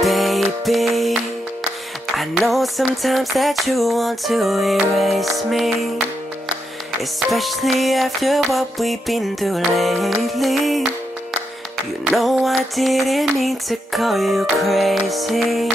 Baby, I know sometimes that you want to erase me. Especially after what we've been through lately. You know I didn't mean to call you crazy.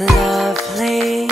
Lovely.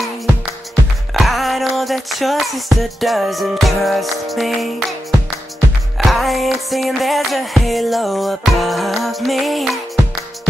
I know that your sister doesn't trust me. I ain't saying there's a halo above me.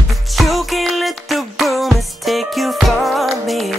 But you can't let the rumors take you from me.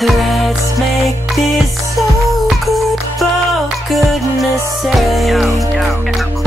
Let's make this so good for goodness sake.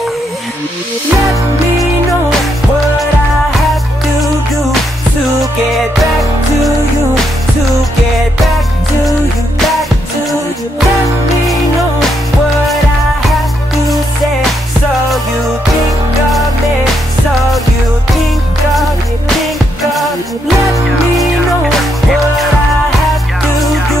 Get back to you, to get back to you, back to you. Let me know what I have to say, so you think of me, so you think of me, think of me. Let me know what I have to do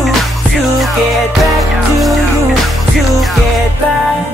to get back to you, to get back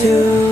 to you.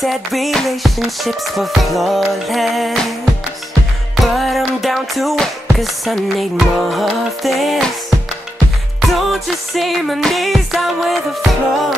Said relationships were flawless. But I'm down to work, cause I need more of this. Don't you see my knees down where the floor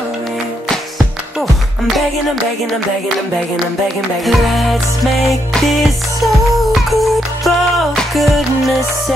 is. Ooh, I'm begging, I'm begging, I'm begging, I'm begging, I'm begging, begging. Let's make this so good for goodness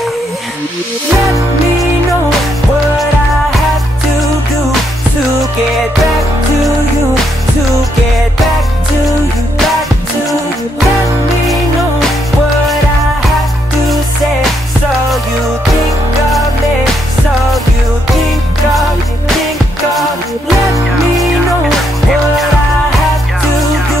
get back to you, to get back to you, back to you. Let me know what I have to say, so you think of me, so you think of me, think of me. Let me know what I have to do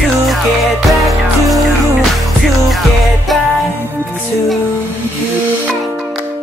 to get back to you, to get back to you.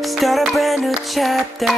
Start a brand new chapter,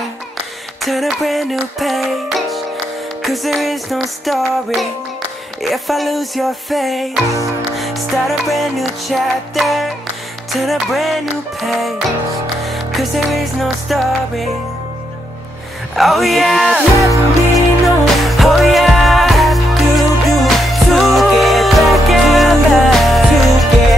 turn a brand new page. Cause there is no story if I lose your face. Start a brand new chapter, turn a brand new page. Cause there is no story. Oh yeah, let me know.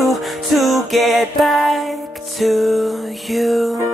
To get back to you.